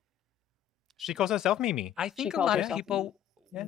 She calls herself Mimi. I think a lot of people Yeah.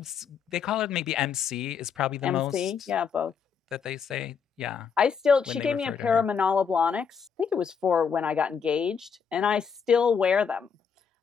they call it maybe MC is probably the most. MC? most Yeah, both. that they say. Yeah. I still she gave me a pair of Manolo I think it was for when I got engaged, and I still wear them.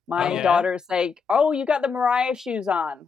My Oh, yeah? daughters say, "Oh, you got the Mariah shoes on."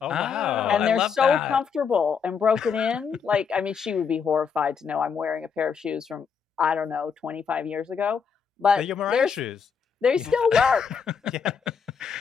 Oh wow! and they're love so that. comfortable and broken in. like, I mean, she would be horrified to know I'm wearing a pair of shoes from I don't know 25 years ago, but They're your Mariah they're- shoes. they Yeah. still work. Yeah.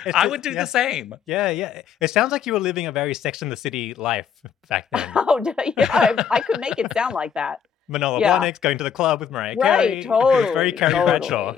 It's I would do yeah. the same. Yeah, yeah. It sounds like you were living a very Sex in the City life back then. oh, yeah, I, I could make it sound like that. Manolo Yeah. Blahnik going to the club with Mariah right, Carey. totally. Very Carrie totally. Bradshaw.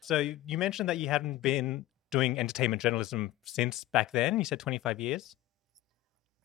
So you you mentioned that you hadn't been doing entertainment journalism since back then. You said 25 years.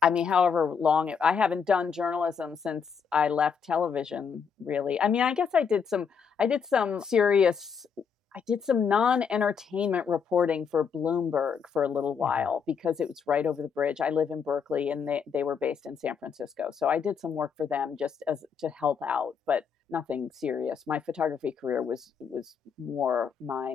I mean, however long it, I haven't done journalism since I left television. Really, I mean, I guess I did some. I did some serious. I did some non-entertainment reporting for Bloomberg for a little mm-hmm. while because it was right over the bridge. I live in Berkeley, and they they were based in San Francisco, so I did some work for them just as to help out, but nothing serious. My photography career was was more my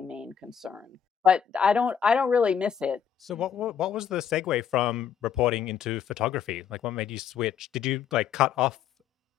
main concern, but I don't I don't really miss it. So what what was the segue from reporting into photography? Like what made you switch? Did you like cut off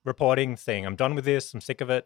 reporting, saying I'm done with this, I'm sick of it?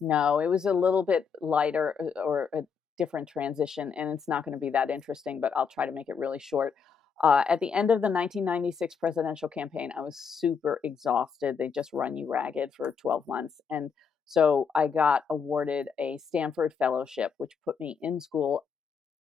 No, it was a little bit lighter uh, or a different transition, and it's not going to be that interesting, but I'll try to make it really short. Uh, at the end of the 1996 presidential campaign, I was super exhausted. They just run you ragged for 12 months. And so I got awarded a Stanford Fellowship, which put me in school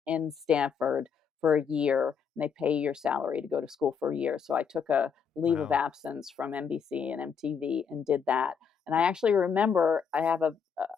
in Stanford for a year. And they pay your salary to go to school for a year. So I took a leave of absence from NBC and MTV and did that. And I actually remember I have a,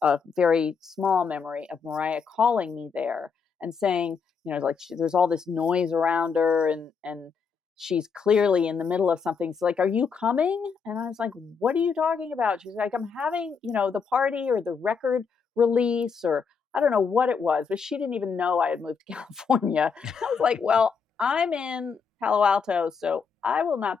a a very small memory of Mariah calling me there and saying, you know, like she, there's all this noise around her and and she's clearly in the middle of something. She's like, "Are you coming?" And I was like, "What are you talking about?" She's like, "I'm having, you know, the party or the record release or I don't know what it was, but she didn't even know I had moved to California." I was like, "Well, I'm in Palo Alto, so I will not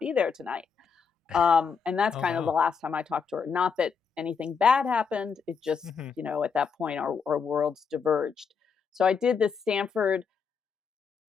be there tonight." Um, and that's Oh, kind of the last time I talked to her. Not that anything bad happened. It just, Mhm. you know, at that point our, our worlds diverged. So I did this Stanford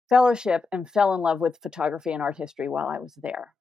fellowship and fell in love with photography and art history while I was there.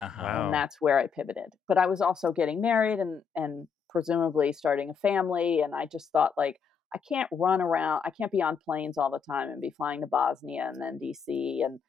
Uh-huh. And that's where I pivoted. But I was also getting married and and presumably starting a family. And I just thought like I can't run around. I can't be on planes all the time and be flying to Bosnia and then DC and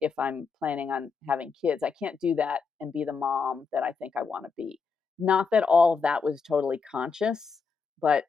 if I'm planning on having kids, I can't do that and be the mom that I think I want to be. Not that all of that was totally conscious, but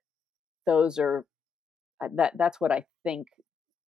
those are uh, that that's what I think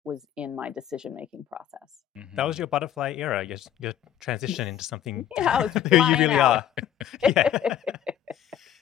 was in my decision making process. That Mhm. was your butterfly era, your, your transition into something Yeah, who you really out. are. yeah.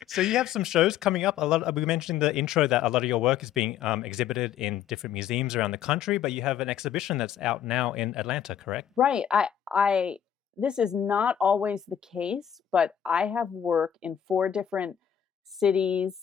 So you have some shows coming up. A lot. We mentioned in the intro that a lot of your work is being um, exhibited in different museums around the country, but you have an exhibition that's out now in Atlanta, correct? Right. I I this is not always the case, but I have work in four different cities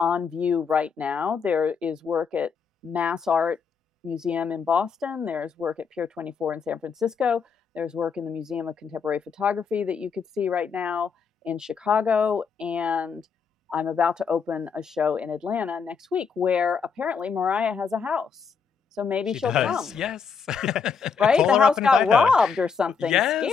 on view right now. There is work at Mass Art Museum in Boston, there's work at Pier 24 in San Francisco, there's work in the Museum of Contemporary Photography that you could see right now in Chicago and I'm about to open a show in Atlanta next week where apparently Mariah has a house. So maybe She will does. come Yes. right? Call the her up house and got invite her. robbed or something Yes, it-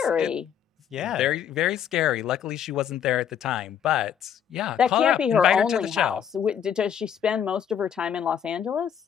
scary. Yeah. Very, very scary. Luckily, she wasn't there at the time. But yeah, that call can't up, be her invite her only to the show. house. Wi- d- Does she spend most of her time in Los Angeles?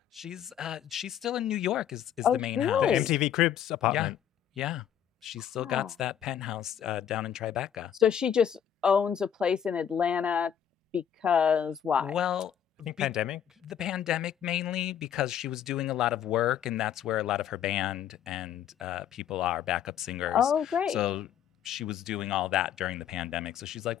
She's uh, she's still in New York. Is is Oh, the main the really? house? MTV Cribs apartment. Yeah, she's still Wow. got that penthouse uh, down in Tribeca. So she just owns a place in Atlanta because why? Well, I think be- pandemic. the pandemic mainly because she was doing a lot of work, and that's where a lot of her band and uh, people are backup singers. oh, great. So she was doing all that during the pandemic. So she's like,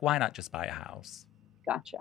why not just buy a house? gotcha.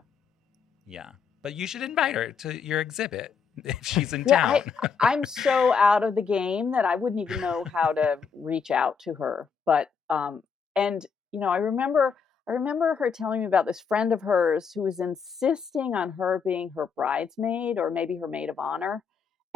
Yeah. But you should invite her to your exhibit if she's in Yeah, town. I'm so out of the game that I wouldn't even know how to reach out to her. But um and you know, I remember I remember her telling me about this friend of hers who was insisting on her being her bridesmaid or maybe her maid of honor.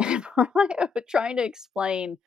And trying to explain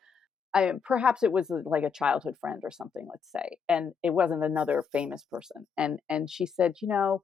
I perhaps it was like a childhood friend or something, let's say, and it wasn't another famous person. And and she said, you know,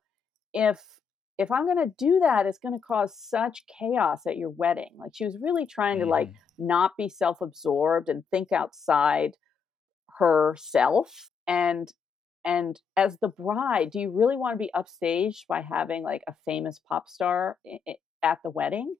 if if I'm going to do that, it's going to cause such chaos at your wedding. Like she was really trying to like Mhm. not be self-absorbed and think outside herself and and as the bride do you really want to be upstaged by having like a famous pop star i- i- at the wedding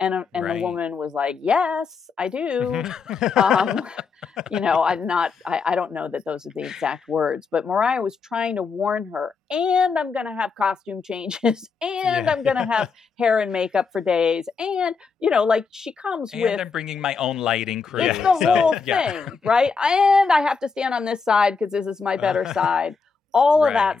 And, a, and Right. the woman was like, yes, I do. um, you know, I'm not, I, I don't know that those are the exact words, but Mariah was trying to warn her, and I'm going to have costume changes, and Yeah. I'm going to have hair and makeup for days. And, you know, like she comes And with I'm bringing my own lighting crew. it's the so, whole yeah. thing, right? And I have to stand on this side because this is my better Uh. side. All of that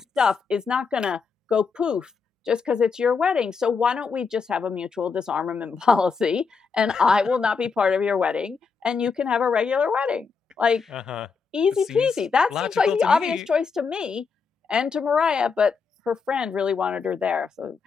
stuff is not going to go poof just because it's your wedding. So why don't we just have a mutual disarmament policy and I will not be part of your wedding and you can have a regular wedding? Like uh-huh. easy peasy. That seems like the obvious me. choice to me and to Mariah, but her friend really wanted her there. So,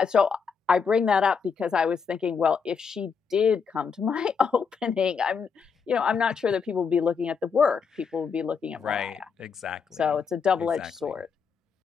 uh, so I bring that up because I was thinking, well, if she did come to my opening, I'm, you know, I'm not sure that people would be looking at the work. People would be looking at Mariah. Right. Exactly. So it's a double-edged Exactly. sword.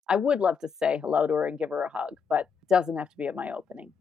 I would love to say hello to her and give her a hug, but it doesn't have to be at my opening.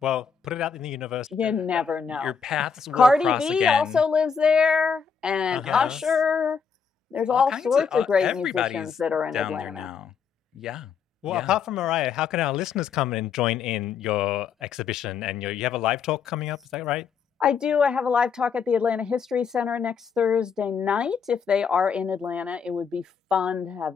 Well, put it out in the universe. You never know. Your paths will Cardi cross B again. also lives there, and Uh-huh. Usher. There's All all, kinds of- sorts of, uh, great everybody's musicians that are in down Atlanta. there now. Yeah. Well, Yeah. apart from Mariah, how can our listeners come and join in your exhibition? And your, you have a live talk coming up, is that right? I do. I have a live talk at the Atlanta History Center next Thursday night. If they are in Atlanta, it would be fun to have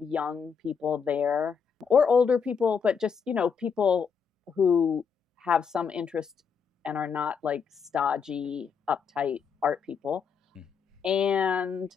young people there or older people, but just, you know, people who have some interest and are not like stodgy, uptight art people. Mm. And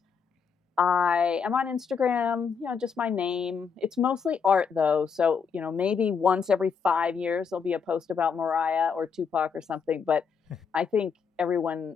I am on Instagram, you know, just my name. It's mostly art though. So, you know, maybe once every five years there'll be a post about Mariah or Tupac or something. But I think everyone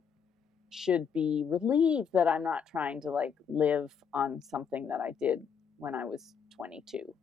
should be relieved that I'm not trying to like live on something that I did when I was 22.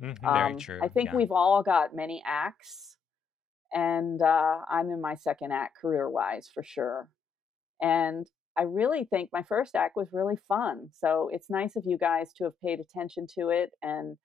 Mhm. Very Um, true, I think yeah. we've all got many acts, and uh, I'm in my second act career wise for sure. And I really think my first act was really fun. So it's nice of you guys to have paid attention to it and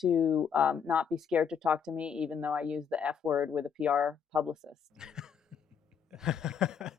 to um, not be scared to talk to me, even though I use the F word with a PR publicist.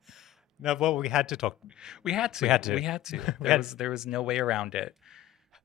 no, well, we had to talk. We had to. We had to. We had to. We There had- was there was no way around it.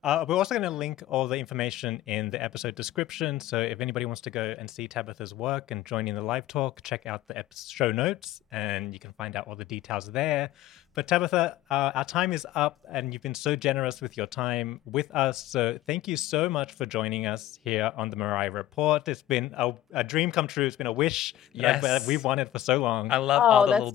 Uh, we're also going to link all the information in the episode description. So if anybody wants to go and see Tabitha's work and join in the live talk, check out the show notes and you can find out all the details there. But Tabitha, uh, our time is up and you've been so generous with your time with us. So thank you so much for joining us here on the Mariah Report. It's been a, a dream come true. It's been a wish that that Yes. we've wanted for so long. I love Oh, all the little so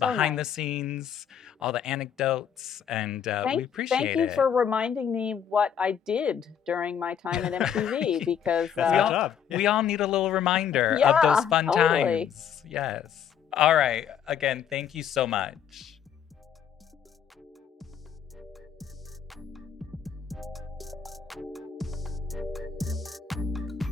behind nice. the scenes, all the anecdotes, and uh, Thank, we appreciate it. thank you it. for reminding me what I did during my time at MTV because That's We all- job. We all need a little reminder of those fun totally. times. Yes. All right. Again, thank you so much.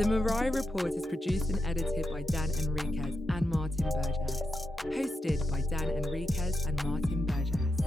The Mariah Report is produced and edited by Dan Enriquez and Martin Burgess. Hosted by Dan Enriquez and Martin Burgess.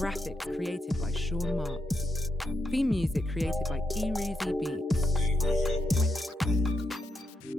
Graphics created by Sean Marks. Theme music created by E-Reezy Beats.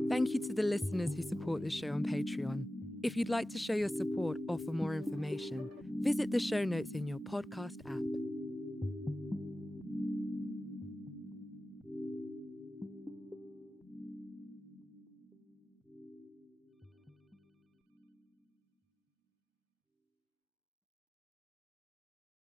Thank you to the listeners who support this show on Patreon. If you'd like to show your support or for more information, visit the show notes in your podcast app.